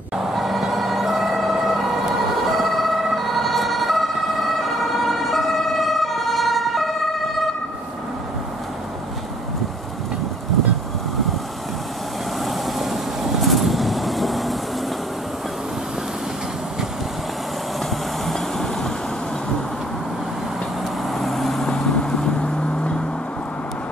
you.